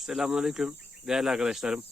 Selamünaleyküm değerli arkadaşlarım.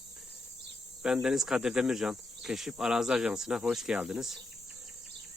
Ben Deniz Kadir Demircan. Keşif Arazi Ajansı'na hoş geldiniz.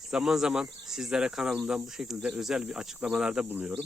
Zaman zaman sizlere kanalımdan bu şekilde özel bir açıklamalarda bulunuyorum.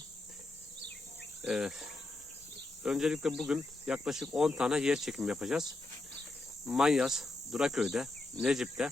Ee, öncelikle bugün yaklaşık 10 tane yer çekim yapacağız. Manyas, Duraköy'de, Necip'te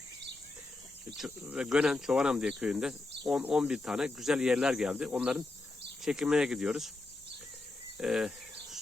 ve Gönen Çovanam diye köyünde 10-11 tane güzel yerler geldi. Onların çekimine gidiyoruz. Ee,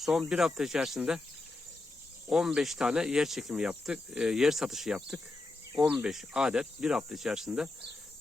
son bir hafta içerisinde 15 tane yer çekimi yaptık, e, yer satışı yaptık. 15 adet bir hafta içerisinde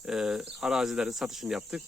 e, arazilerin satışını yaptık.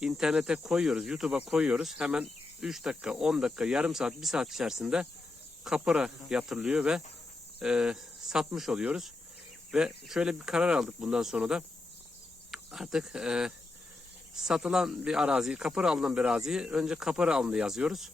İnternete koyuyoruz, YouTube'a koyuyoruz. Hemen 3 dakika, 10 dakika, yarım saat, 1 saat içerisinde kapora yatırılıyor ve e, satmış oluyoruz. Ve şöyle bir karar aldık bundan sonra da. Artık e, satılan bir araziyi, kapora alınan bir araziyi önce kapora alındı yazıyoruz.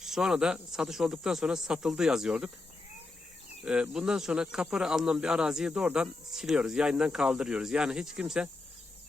Sonra da satış olduktan sonra satıldı yazıyorduk. Ee, Bundan sonra kapora alınan bir araziyi doğrudan siliyoruz. Yayından kaldırıyoruz. Yani hiç kimse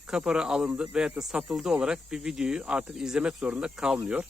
kapora alındı veya da satıldı olarak bir videoyu artık izlemek zorunda kalmıyor.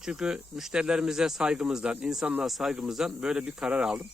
Çünkü müşterilerimize saygımızdan, insanlığa saygımızdan böyle bir karar aldım.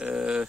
Ee,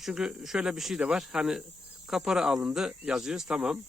çünkü şöyle bir şey de var. Hani kapora alındı yazıyoruz tamam.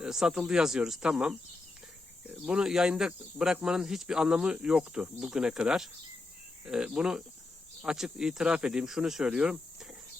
Ee, Satıldı yazıyoruz tamam bunu yayında bırakmanın hiçbir anlamı yoktu bugüne kadar. Ee, Bunu açık itiraf edeyim. Şunu söylüyorum.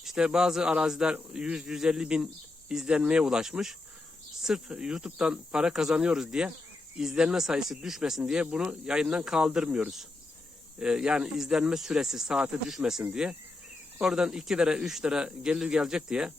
İşte bazı araziler 100-150 bin izlenmeye ulaşmış. Sırf YouTube'dan para kazanıyoruz diye izlenme sayısı düşmesin diye bunu yayından kaldırmıyoruz. Ee, Yani izlenme süresi saate düşmesin diye. Oradan 2 lira 3 lira gelir gelecek diye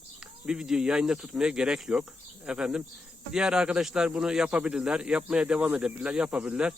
bir videoyu yayında tutmaya gerek yok. Efendim diğer arkadaşlar bunu yapabilirler, yapmaya devam edebilirler, yapabilirler.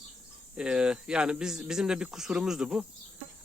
Ee, yani biz bizim de bir kusurumuzdu bu.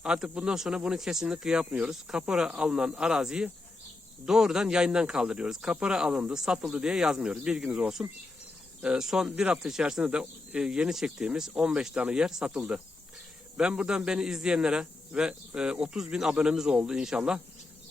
Artık bundan sonra bunu kesinlikle yapmıyoruz. Kapora alınan araziyi doğrudan yayından kaldırıyoruz. Kapora alındı, satıldı diye yazmıyoruz. Bilginiz olsun. Ee, son bir hafta içerisinde de e, yeni çektiğimiz 15 tane yer satıldı. Ben buradan beni izleyenlere ve e, 30 bin abonemiz oldu inşallah.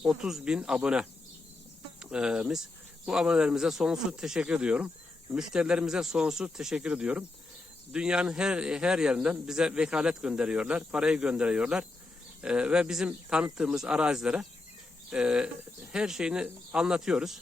30 bin abonemiz. Bu abonelerimize sonsuz teşekkür ediyorum. Müşterilerimize sonsuz teşekkür ediyorum. Dünyanın her her yerinden bize vekalet gönderiyorlar, parayı gönderiyorlar. E, ve bizim tanıttığımız arazilere e, her şeyini anlatıyoruz.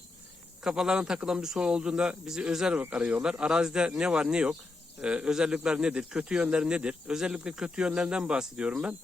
Kafalarına takılan bir soru olduğunda bizi özel olarak arıyorlar. Arazide ne var ne yok, e, özellikler nedir, kötü yönleri nedir? Özellikle kötü yönlerinden bahsediyorum ben.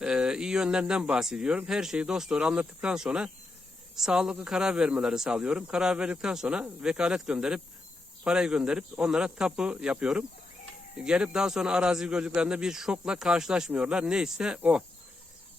E, iyi yönlerinden bahsediyorum. Her şeyi dost doğru anlattıktan sonra sağlıklı karar vermelerini sağlıyorum. Karar verdikten sonra vekalet gönderip, parayı gönderip onlara tapu yapıyorum. Gelip daha sonra arazi gördüklerinde bir şokla karşılaşmıyorlar. Neyse o.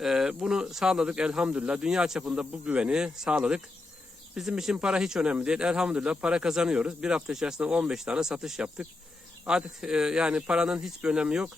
Ee, bunu sağladık elhamdülillah. Dünya çapında bu güveni sağladık. Bizim için para hiç önemli değil. Elhamdülillah para kazanıyoruz. Bir hafta içerisinde 15 tane satış yaptık. Artık e, yani paranın hiçbir önemi yok.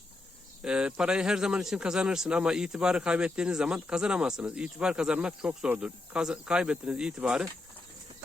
E, parayı her zaman için kazanırsın ama itibarı kaybettiğiniz zaman kazanamazsınız. İtibar kazanmak çok zordur. Kaz- kaybettiğiniz itibarı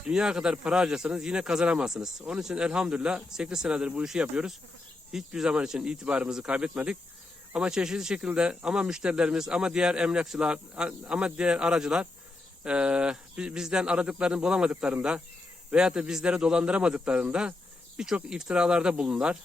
dünya kadar para harcasanız yine kazanamazsınız. Onun için elhamdülillah 8 senedir bu işi yapıyoruz. Hiçbir zaman için itibarımızı kaybetmedik. Ama çeşitli şekilde ama müşterilerimiz ama diğer emlakçılar ama diğer aracılar e, bi- bizden aradıklarını bulamadıklarında veyahut da bizleri dolandıramadıklarında birçok iftiralarda bulundular.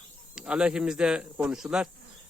Aleyhimizde konuştular.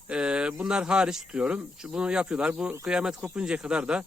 E, bunlar hariç tutuyorum. Bunu yapıyorlar. Bu kıyamet kopuncaya kadar da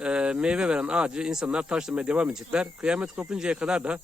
e, meyve veren ağacı insanlar taşlamaya devam edecekler. Kıyamet kopuncaya kadar da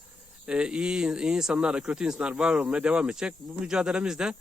e, iyi, iyi insanlarla kötü insanlar var olmaya devam edecek. Bu mücadelemiz de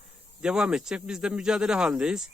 devam edecek. Biz de mücadele halindeyiz.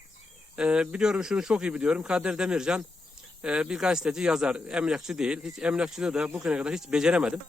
E, biliyorum şunu çok iyi biliyorum. Kadir Demircan e, bir gazeteci yazar. Emlakçı değil. Hiç emlakçılığı da bugüne kadar hiç beceremedim.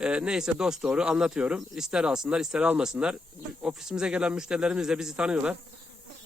E, neyse dost doğru anlatıyorum. İster alsınlar ister almasınlar. Ofisimize gelen müşterilerimiz de bizi tanıyorlar.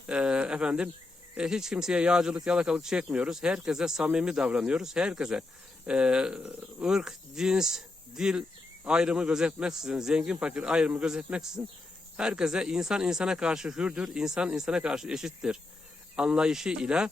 E, efendim e, hiç kimseye yağcılık yalakalık çekmiyoruz. Herkese samimi davranıyoruz. Herkese e, ırk, cins, dil ayrımı gözetmeksizin, zengin fakir ayrımı gözetmeksizin herkese insan insana karşı hürdür, insan insana karşı eşittir anlayışı ile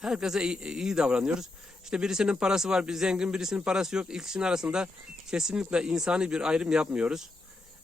herkese iyi, iyi davranıyoruz. İşte birisinin parası var, bir zengin birisinin parası yok. İkisinin arasında kesinlikle insani bir ayrım yapmıyoruz.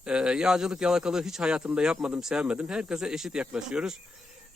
Ee, yağcılık, yalakalığı hiç hayatımda yapmadım, sevmedim. Herkese eşit yaklaşıyoruz.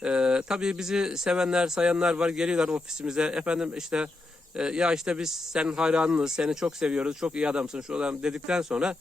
Ee, tabii bizi sevenler, sayanlar var. Geliyorlar ofisimize. Efendim işte e, ya işte biz senin hayranınız, seni çok seviyoruz, çok iyi adamsın şu adam dedikten sonra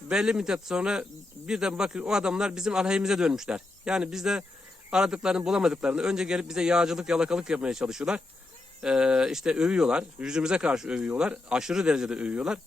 belli müddet sonra birden bakıyor o adamlar bizim aleyhimize dönmüşler. Yani bizde aradıklarını bulamadıklarını önce gelip bize yağcılık yalakalık yapmaya çalışıyorlar. Ee, işte övüyorlar. Yüzümüze karşı övüyorlar. Aşırı derecede övüyorlar.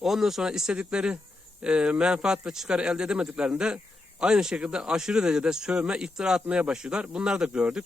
Ondan sonra istedikleri e, menfaat ve çıkar elde edemediklerinde aynı şekilde aşırı derecede sövme, iftira atmaya başlıyorlar. Bunları da gördük.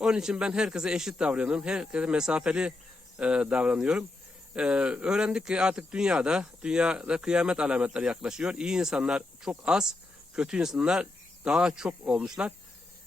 Onun için ben herkese eşit davranıyorum. Herkese mesafeli e, davranıyorum. E, öğrendik ki artık dünyada, dünyada kıyamet alametleri yaklaşıyor. İyi insanlar çok az, kötü insanlar daha çok olmuşlar.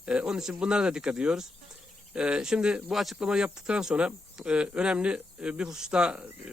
E, onun için bunlara da dikkat ediyoruz. E, şimdi bu açıklamayı yaptıktan sonra e, önemli e, bir hususta e,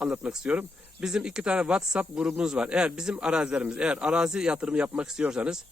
anlatmak istiyorum. Bizim iki tane WhatsApp grubumuz var. Eğer bizim arazilerimiz, eğer arazi yatırımı yapmak istiyorsanız,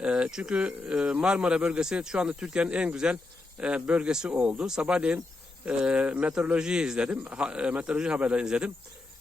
e, çünkü e, Marmara bölgesi şu anda Türkiye'nin en güzel e, bölgesi oldu. Sabahleyin e, meteorolojiyi izledim, ha, e, meteoroloji haberlerini izledim.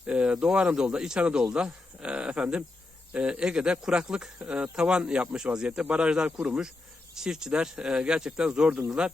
E, Doğu Anadolu'da, İç Anadolu'da, e, efendim e, Ege'de kuraklık e, tavan yapmış vaziyette. Barajlar kurumuş. Çiftçiler e, gerçekten zor durumdalar.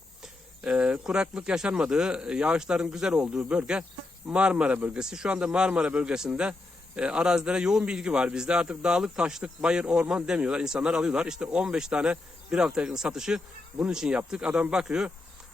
E, kuraklık yaşanmadığı, yağışların güzel olduğu bölge Marmara bölgesi. Şu anda Marmara bölgesinde e, arazilere yoğun bir ilgi var bizde. Artık dağlık, taşlık, bayır, orman demiyorlar. İnsanlar alıyorlar. İşte 15 tane bir hafta satışı bunun için yaptık. Adam bakıyor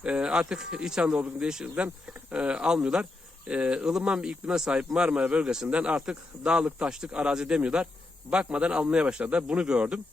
e, artık İç Anadolu değişiklikten e, almıyorlar. E, ılıman bir iklime sahip Marmara bölgesinden artık dağlık, taşlık arazi demiyorlar. Bakmadan almaya başladılar. Bunu gördüm.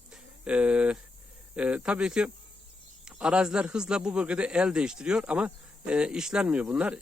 Tabii ki araziler hızla bu bölgede el değiştiriyor ama e, işlenmiyor bunlar.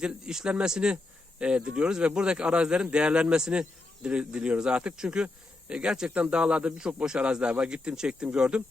Dil- İşlenmesini e, diliyoruz ve buradaki arazilerin değerlenmesini dili- diliyoruz artık. Çünkü e, gerçekten dağlarda birçok boş araziler var. Gittim, çektim, gördüm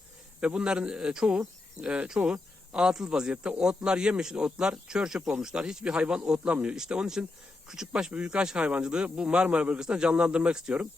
ve bunların e, çoğu e, çoğu atıl vaziyette. Otlar yemiş, otlar çör çöp olmuşlar. Hiçbir hayvan otlanmıyor. İşte onun için küçükbaş büyükbaş hayvancılığı bu Marmara bölgesinde canlandırmak istiyorum.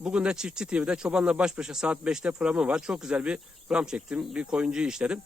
Bugün de Çiftçi TV'de Çobanla Baş Başa saat 5'te programım var. Çok güzel bir program çektim. Bir koyuncuyu işledim.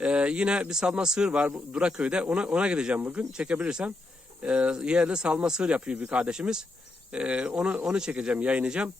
Ee, yine bir salma sığır var Duraköy'de. Ona, ona gideceğim bugün. Çekebilirsem. Ee, yerli salma sığır yapıyor bir kardeşimiz. Ee, onu onu çekeceğim, yayınlayacağım.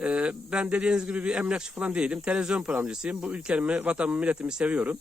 Ee, ben dediğiniz gibi bir emlakçı falan değilim. Televizyon programcısıyım. Bu ülkemi, vatanımı, milletimi seviyorum.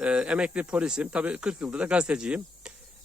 Ee, emekli polisim. Tabii 40 yıldır da gazeteciyim.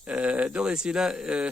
Ee, dolayısıyla e,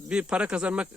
bir para kazanmak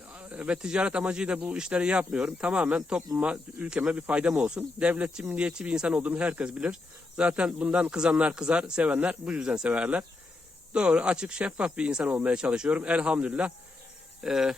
ve ticaret amacıyla bu işleri yapmıyorum. Tamamen topluma, ülkeme bir faydam olsun. Devletçi, milliyetçi bir insan olduğumu herkes bilir. Zaten bundan kızanlar kızar, sevenler bu yüzden severler. Doğru, açık, şeffaf bir insan olmaya çalışıyorum. Elhamdülillah. Ee,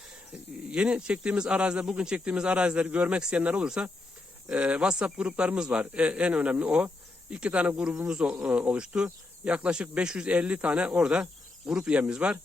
yeni çektiğimiz araziler, bugün çektiğimiz arazileri görmek isteyenler olursa e, WhatsApp gruplarımız var. E, en önemli o. İki tane grubumuz o- e, oluştu. Yaklaşık 550 tane orada grup üyemiz var.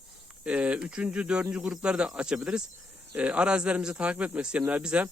E, üçüncü, dördüncü grupları da açabiliriz. E, arazilerimizi takip etmek isteyenler bize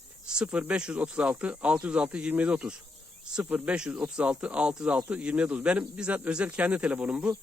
0536 606 2730 0536 606 2730 benim bizzat özel kendi telefonum bu.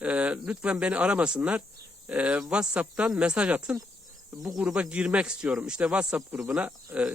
E, lütfen beni aramasınlar. E, WhatsApp'tan mesaj atın. Bu gruba girmek istiyorum. İşte WhatsApp grubuna e,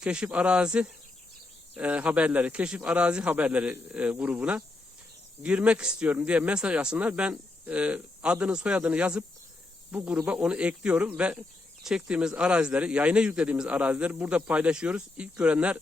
keşif arazi e, haberleri, keşif arazi haberleri e, grubuna girmek istiyorum diye mesaj atsınlar. Ben e, adını soyadını yazıp bu gruba onu ekliyorum ve çektiğimiz arazileri, yayına yüklediğimiz arazileri burada paylaşıyoruz. İlk görenler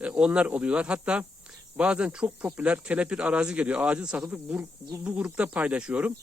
e, onlar oluyorlar. Hatta bazen çok popüler kelepir arazi geliyor. Acil satılık bu, grupta paylaşıyorum.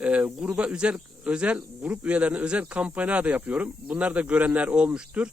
E, gruba özel özel grup üyelerine özel kampanyalar da yapıyorum. Bunlar da görenler olmuştur.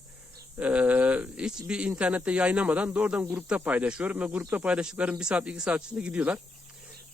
E, hiçbir internette yayınlamadan doğrudan grupta paylaşıyorum ve grupta paylaştıklarım bir saat iki saat içinde gidiyorlar.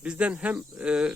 Bizden hem e,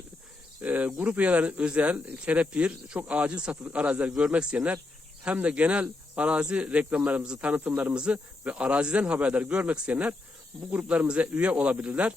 e, grup üyelerinin özel, kelepir, çok acil satılık araziler görmek isteyenler hem de genel arazi reklamlarımızı, tanıtımlarımızı ve araziden haberler görmek isteyenler bu gruplarımıza üye olabilirler.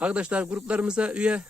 Arkadaşlar gruplarımıza üye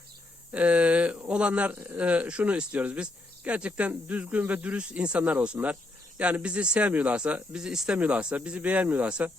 e, olanlar e, şunu istiyoruz biz. Gerçekten düzgün ve dürüst insanlar olsunlar. Yani bizi sevmiyorlarsa, bizi istemiyorlarsa, bizi beğenmiyorlarsa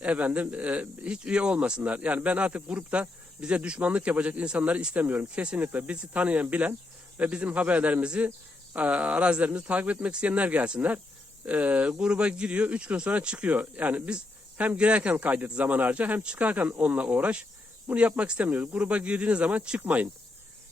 efendim e, hiç üye olmasınlar. Yani ben artık grupta bize düşmanlık yapacak insanları istemiyorum. Kesinlikle bizi tanıyan, bilen ve bizim haberlerimizi, arazilerimizi takip etmek isteyenler gelsinler. E, gruba giriyor, üç gün sonra çıkıyor. Yani biz hem girerken kaydet zaman harca hem çıkarken onunla uğraş. Bunu yapmak istemiyoruz. Gruba girdiğiniz zaman çıkmayın.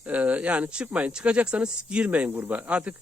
Ee, yani çıkmayın. Çıkacaksanız girmeyin gruba. Artık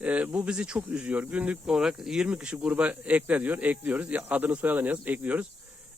e, bu bizi çok üzüyor. Günlük olarak 20 kişi gruba ekle diyor. Ekliyoruz. Ya, adını soyadını yazıp ekliyoruz.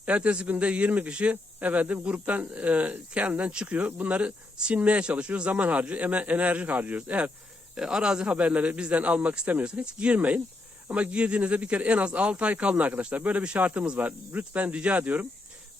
Ertesi günde 20 kişi efendim gruptan e, kendinden çıkıyor. Bunları silmeye çalışıyor. Zaman harcıyor. Eme, enerji harcıyoruz. Eğer e, arazi haberleri bizden almak istemiyorsan hiç girmeyin. Ama girdiğinizde bir kere en az 6 ay kalın arkadaşlar. Böyle bir şartımız var. Lütfen rica ediyorum.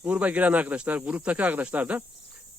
Gruba giren arkadaşlar, gruptaki arkadaşlar da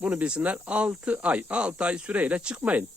Bunu bilsinler. 6 ay. 6 ay süreyle çıkmayın.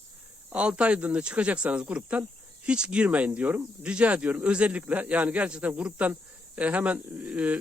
6 aydın çıkacaksanız gruptan hiç girmeyin diyorum. Rica ediyorum özellikle yani gerçekten gruptan e, hemen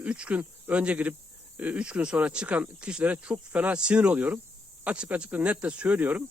3 gün önce girip 3 gün sonra çıkan kişilere çok fena sinir oluyorum. Açık açık net de söylüyorum.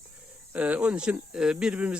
E, onun için e, birbirimizi